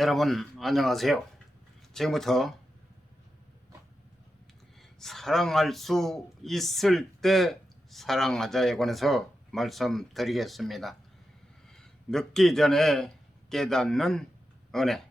여러분 안녕하세요. 지금부터 사랑할 수 있을 때 사랑하자에 관해서 말씀드리겠습니다. 늦기 전에 깨닫는 은혜.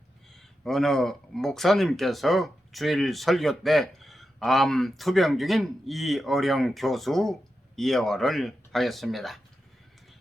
어느 목사님께서 주일 설교 때 암 투병 중인 이어령 교수 예화를 하였습니다.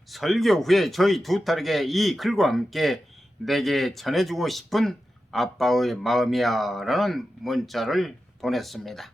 설교 후에 저희 두 딸에게 이 글과 함께 내게 전해주고 싶은 아빠의 마음이야 라는 문자를 보냈습니다.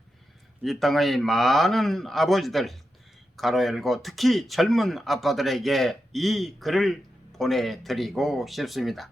이 땅의 많은 아버지들 가로 열고 특히 젊은 아빠들에게 이 글을 보내드리고 싶습니다.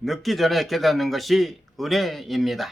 늦기 전에 깨닫는 것이 은혜입니다.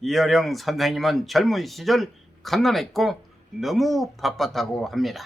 이어령 선생님은 젊은 시절 갓난했고 너무 바빴다고 합니다.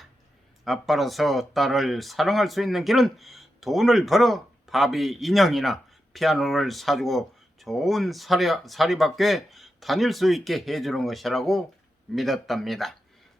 아빠로서 딸을 사랑할 수 있는 길은 돈을 벌어 바비 인형이나 피아노를 사주고 좋은 사리, 사립학교에 다닐 수 있게 해주는 것이라고 믿었답니다.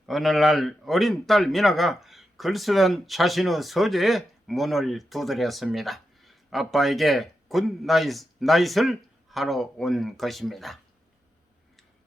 어느 날 어린 딸 미나가 글 쓰던 자신의 서재에 문을 두드렸습니다. 아빠에게 굿나잇, 나잇을 하러 온 것입니다.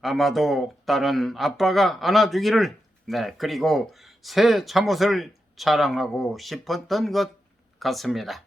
아마도 딸은 아빠가 안아주기를 네 그리고 새 잠옷을 자랑하고 싶었던 것 같습니다.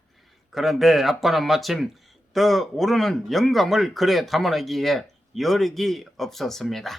그런데 아빠는 마침 떠오르는 영감을 글에 담아내기에 여력이 없었습니다.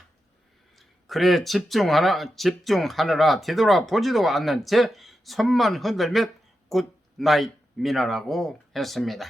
글에 집중하나 집중하느라 뒤돌아 보지도 않는 채 손만 흔들며 굿나잇 미나라고 했습니다.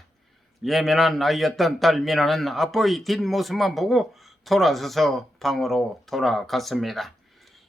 예민한 아이였던 딸 미나는 아빠의 뒷모습만 보고 돌아서서 방으로 돌아갔습니다.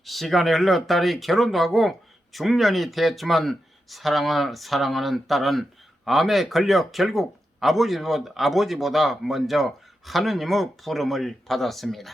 시간이 흘러 딸이 결혼도 하고 중년이 됐지만 사랑하, 사랑하는 딸은 암에 걸려 결국 아버지보다, 먼저 하느님의 부름을 받았습니다.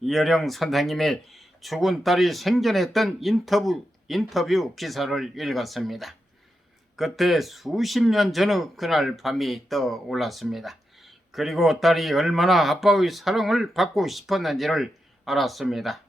이어령 선생님이 죽은 딸이 생전했던 인터뷰, 인터뷰 기사를 읽었습니다. 그때 수십 년 전의 그날 밤이 떠올랐습니다. 그리고 딸이 얼마나 아빠의 사랑을 받고 싶었는지를 알았습니다.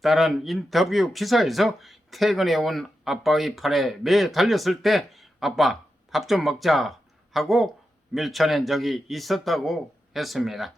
딸은 인터뷰 기사에서 퇴근해 온 아빠의 팔에 매 달렸을 때 아빠 밥 좀 먹자 하고 밀쳐낸 적이 있었다고 했습니다.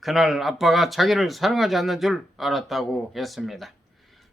그날 아빠가 자기를 사랑하지 않는 줄 알았다고 했습니다.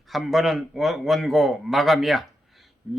한 번은 원- 원고 마감이야.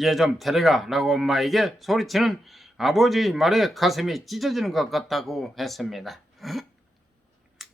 얘좀 데려가 라고 엄마에게 소리치는 아버지의 말에 가슴이 찢어지는 것 같다고 했습니다.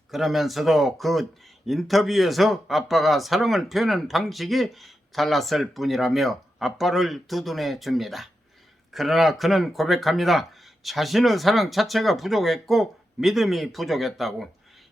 그러면서도 그 인터뷰에서 아빠가 사랑을 표현하는 방식이 달랐을 뿐이라며 아빠를 두둔해 줍니다. 그러나 그는 고백합니다. 자신의 사랑 자체가 부족했고 믿음이 부족했다고.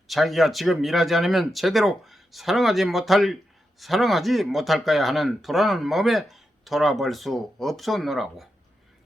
자기가 지금 일하지 않으면 제대로 사랑하지 못할 사랑하지 못할까야 하는 불안한 마음에 돌아볼 수 없었노라고.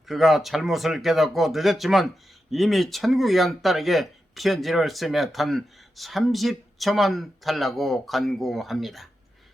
그가 잘못을 깨닫고 늦었지만 이미 천국에 간 딸에게 편지를 쓰며 단 30초만 달라고 간구합니다.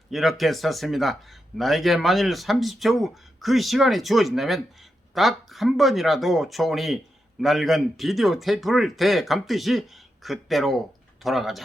이렇게 썼습니다. 나에게 만일 30초 후 그 시간이 주어진다면 딱 한 번이라도 좋으니 낡은 비디오 테이프를 대 감듯이 그때로 돌아가자.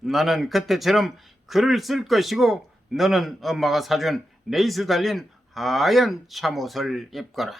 나는 그때처럼 글을 쓸 것이고 너는 엄마가 사준 레이스 달린 하얀 잠옷을 입거라.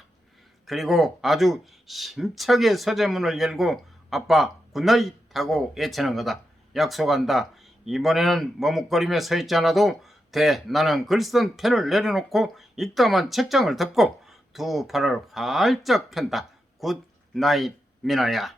그리고 아주 심차게 서재문을 열고 아빠 굿나잇 하고 외치는 거다. 약속한다. 이번에는 머뭇거리며 서 있지 않아도 돼. 나는 글 쓰던 펜을 내려놓고 읽다만 책장을 덮고 두 팔을 활짝 편다. 굿나잇 미나야.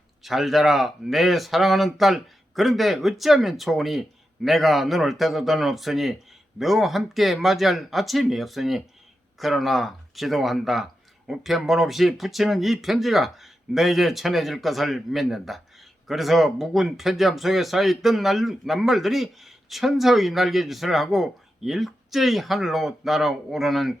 잘 자라 내 사랑하는 딸. 그런데 어찌하면 좋으니 내가 눈을 떼도 너는 없으니 너와 함께 맞이할 아침이 없으니 그러나 기도한다. 우편번 없이 붙이는 이 편지가 너에게 전해질 것을 믿는다. 그래서 묵은 편지함 속에 쌓여있던 날, 낱말들이 천사의 날개짓을 하고 일제히 하늘로 날아오르는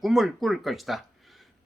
꿈을 꿀 것이다.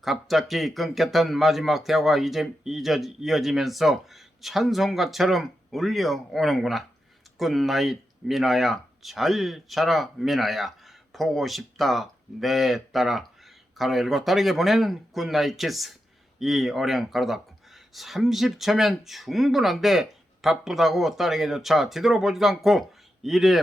갑자기 끊겼던 마지막 대화가 이제, 이제 이어지면서 찬송가처럼 울려오는구나. 굿나잇 미나야. 잘 자라 미나야. 보고 싶다 내 딸아. 가로 열고 딸에게 보내는 굿나잇 키스. 이 어량 가로 닫고. 30초면 충분한데 바쁘다고 딸에게조차 뒤돌아보지도 않고 일에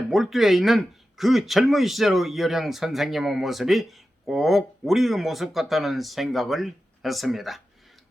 몰두해 있는 그 젊은 시절의 이어령 선생님의 모습이 꼭 우리의 모습 같다는 생각을 했습니다.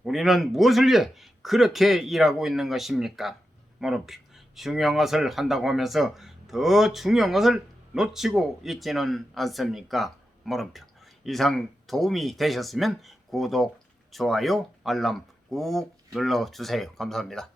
우리는 무엇을 위해 그렇게 일하고 있는 것입니까? 물음표. 중요한 것을 한다고 하면서 더 중요한 것을 놓치고 있지는 않습니까? 물음표. 이상 도움이 되셨으면 구독, 좋아요, 알람 꾹 눌러주세요. 감사합니다.